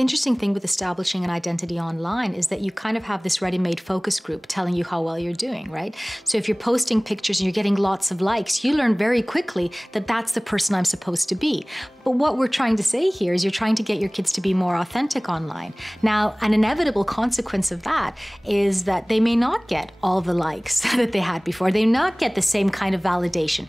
The interesting thing with establishing an identity online is that you kind of have this ready made focus group telling you how well you're doing, right? So if you're posting pictures and you're getting lots of likes, you learn very quickly that that's the person I'm supposed to be. But what we're trying to say here is you're trying to get your kids to be more authentic online. Now, an inevitable consequence of that is that they may not get all the likes that they had before. They may not get the same kind of validation.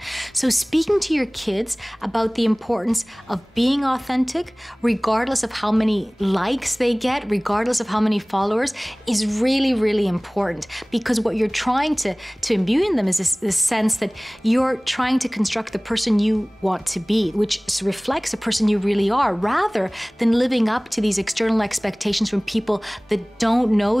So speaking to your kids about the importance of being authentic, regardless of how many likes they get, regardless of how many followers, is really, really important because what you're trying to, to imbue in them is this, this sense that you're trying to construct the person you want to be, which reflects the person you really are, rather than living up to these external expectations from people that don't know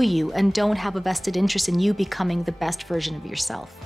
you and don't have a vested interest in you becoming the best version of yourself.